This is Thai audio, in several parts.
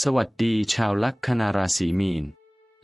สวัสดีชาวลัคนาราศีมีน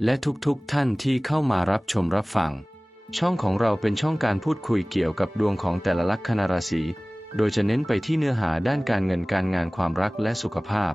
และทุกๆทท่านที่เข้ามารับชมรับฟัง ช่องของเราเป็นช่องการพูดคุยเกี่ยวกับดวงของแต่ละลัคนาราศี โดยจะเน้นไปที่เนื้อหาด้านการเงินการงานความรักและสุขภาพ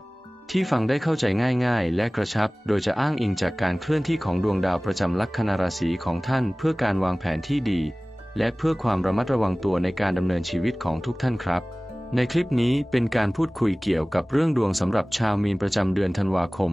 ที่ฟังได้เข้าใจง่ายๆ และกระชับ โดยจะอ้างอิงจากการเคลื่อนที่ของดวงดาวประจำลัคนาราศีของท่าน เพื่อการวางแผนที่ดี และเพื่อความระมัดระวังตัวในการดำเนินชีวิตของทุกท่านครับ ในคลิปนี้เป็นการพูดคุยเกี่ยวกับเรื่องดวงสำหรับชาวมีนประจำเดือนธันวาคม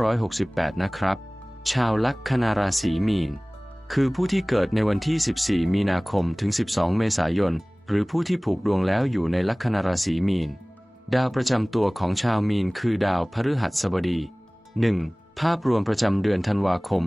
2568 นะครับ ชาวลัคนาราศีมีน คือผู้ที่เกิดในวันที่ 14 มีนาคมถึง 12 เมษายน หรือผู้ที่ผูกดวงแล้วอยู่ในลัคนาราศีมีน ดาวประจำตัวของชาวมีนคือดาวพฤหัสบดี 1. ภาพรวมประจำเดือนธันวาคม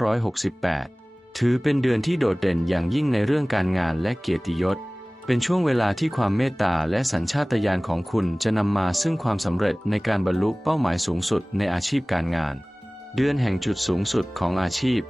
2568 ถือเป็นเดือนที่โดดเด่นอย่างยิ่งในเรื่องการงานและเกียรติยศ เป็นช่วงเวลาที่ความเมตตาและสัญชาตญาณของคุณจะนำมาซึ่งความสำเร็จในการบรรลุเป้าหมายสูงสุดในอาชีพการงาน เดือนแห่งจุดสูงสุดของอาชีพ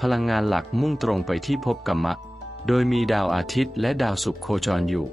พลังงานหลักมุ่งตรงไปที่ภพกรรมะ โดยมีดาวอาทิตย์และดาวศุกร์โคจรอยู่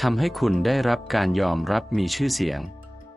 ทำให้คุณได้รับการยอมรับมีชื่อเสียง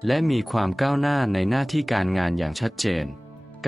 และมีความก้าวหน้าในหน้าที่การงานอย่างชัดเจน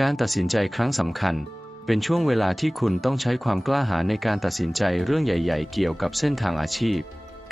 การตัดสินใจครั้งสำคัญเป็นช่วงเวลาที่คุณต้องใช้ความกล้าหาญในการตัดสินใจเรื่องใหญ่ ๆ เกี่ยวกับเส้นทางอาชีพ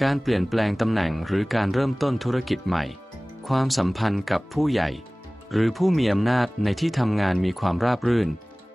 การเปลี่ยนแปลงตำแหน่งหรือการเริ่มต้นธุรกิจใหม่ ความสัมพันธ์กับผู้ใหญ่ หรือผู้มีอำนาจในที่ทำงานมีความราบรื่น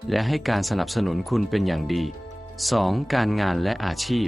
และให้การสนับสนุนคุณเป็นอย่างดี 2. การงานและอาชีพ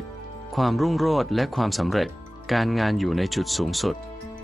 ความรุ่งโรจน์และความสำเร็จ การงานอยู่ในจุดสูงสุด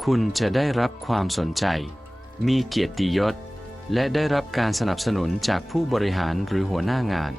คุณจะได้รับความสนใจ มีเกียรติยศ และได้รับการสนับสนุนจากผู้บริหารหรือหัวหน้างาน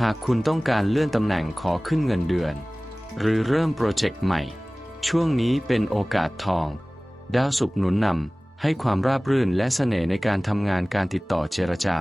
หากคุณต้องการเลื่อนตำแหน่งขอขึ้นเงินเดือน หรือเริ่มโปรเจกต์ใหม่ ช่วงนี้เป็นโอกาสทอง ดาวศุกร์หนุนนำให้ความราบรื่นและเสน่ห์ในการทำงานการติดต่อเจรจา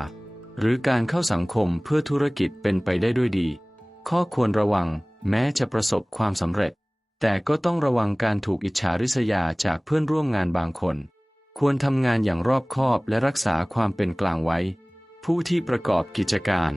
หรือการเข้าสังคมเพื่อธุรกิจเป็นไปได้ด้วยดี ข้อควรระวังแม้จะประสบความสำเร็จ แต่ก็ต้องระวังการถูกอิจฉาริษยาจากเพื่อนร่วมงานบางคน ควรทำงานอย่างรอบคอบและรักษาความเป็นกลางไว้ ผู้ที่ประกอบกิจการ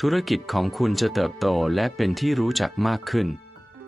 ธุรกิจของคุณจะเติบโตและเป็นที่รู้จักมากขึ้น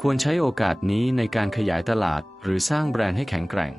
ควรใช้โอกาสนี้ในการขยายตลาดหรือสร้างแบรนด์ให้แข็งแกร่ง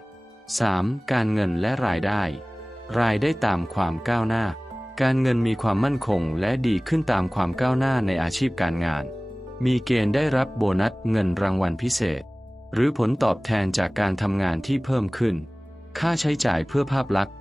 3. การเงินและรายได้ รายได้ตามความก้าวหน้า การเงินมีความมั่นคงและดีขึ้นตามความก้าวหน้าในอาชีพการงาน มีเกณฑ์ได้รับโบนัสเงินรางวัลพิเศษ หรือผลตอบแทนจากการทำงานที่เพิ่มขึ้น ค่าใช้จ่ายเพื่อภาพลักษณ์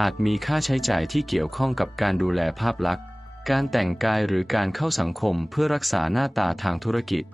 อาจมีค่าใช้จ่ายที่เกี่ยวข้องกับการดูแลภาพลักษณ์ การแต่งกายหรือการเข้าสังคมเพื่อรักษาหน้าตาทางธุรกิจ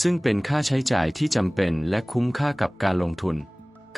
ซึ่งเป็นค่าใช้จ่ายที่จำเป็นและคุ้มค่ากับการลงทุน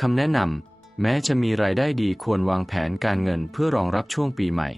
คำแนะนำแม้จะมีรายได้ดีควรวางแผนการเงินเพื่อรองรับช่วงปีใหม่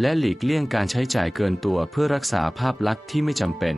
และหลีกเลี่ยงการใช้จ่ายเกินตัวเพื่อรักษาภาพลักษณ์ที่ไม่จำเป็น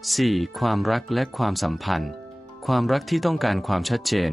4. ความรักและความสัมพันธ์ ความรักที่ต้องการความชัดเจน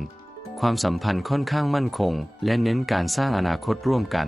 ความสัมพันธ์ค่อนข้างมั่นคง และเน้นการสร้างอนาคตร่วมกัน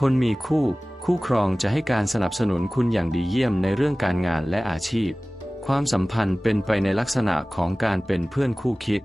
คนมีคู่ คู่ครองจะให้การสนับสนุนคุณอย่างดีเยี่ยมในเรื่องการงานและอาชีพ ความสัมพันธ์เป็นไปในลักษณะของการเป็นเพื่อนคู่คิด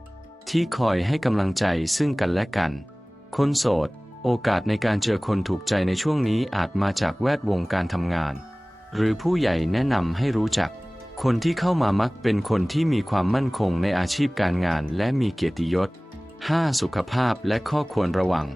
ที่คอยให้กำลังใจซึ่งกันและกัน คนโสด โอกาสในการเจอคนถูกใจในช่วงนี้อาจมาจากแวดวงการทำงาน หรือผู้ใหญ่แนะนำให้รู้จัก คนที่เข้ามามักเป็นคนที่มีความมั่นคงในอาชีพการงานและมีเกียรติยศ 5. สุขภาพและข้อควรระวัง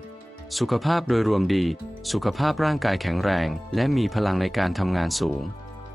สุขภาพโดยรวมดี สุขภาพร่างกายแข็งแรง และมีพลังในการทำงานสูง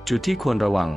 จุดที่ควรระวัง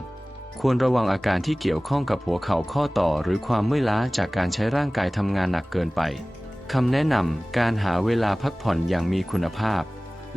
ควรระวังอาการที่เกี่ยวข้องกับหัวเข่าข้อต่อ หรือความเมื่อยล้าจากการใช้ร่างกายทำงานหนักเกินไปคำแนะนำการหาเวลาพักผ่อนอย่างมีคุณภาพ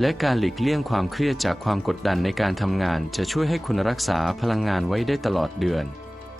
และการหลีกเลี่ยงความเครียดจากความกดดันในการทำงาน จะช่วยให้คุณรักษาพลังงานไว้ได้ตลอดเดือน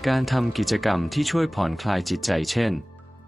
การทำกิจกรรมที่ช่วยผ่อนคลายจิตใจเช่น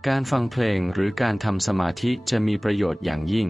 การฟังเพลงหรือการทำสมาธิจะมีประโยชน์อย่างยิ่ง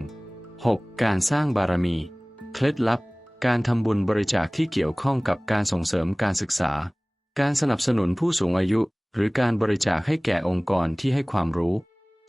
6. การสร้างบารมี เคล็ดลับ การทำบุญบริจาคที่เกี่ยวข้องกับการส่งเสริมการศึกษา การสนับสนุนผู้สูงอายุ หรือการบริจาคให้แก่องค์กรที่ให้ความรู้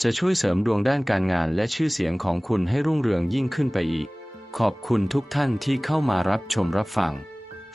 จะช่วยเสริมดวงด้านการงานและชื่อเสียงของคุณให้รุ่งเรืองยิ่งขึ้นไปอีก ขอบคุณทุกท่านที่เข้ามารับชมรับฟัง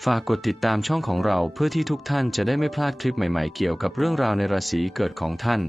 ฝากกดติดตามช่องของเราเพื่อที่ทุกท่านจะได้ไม่พลาดคลิปใหม่ๆ เกี่ยวกับเรื่องราวในราศีเกิดของท่าน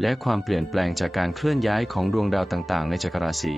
และความเปลี่ยนแปลงจากการเคลื่อนย้ายของดวงดาวต่างๆ ในจักรราศี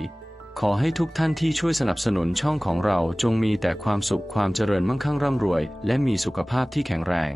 ขอให้ทุกท่านที่ช่วยสนับสนุนช่องของเราจงมีแต่ความสุขความเจริญมั่งคั่งร่ำรวย และมีสุขภาพที่แข็งแรง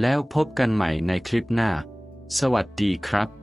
แล้วพบกันใหม่ในคลิปหน้า สวัสดีครับ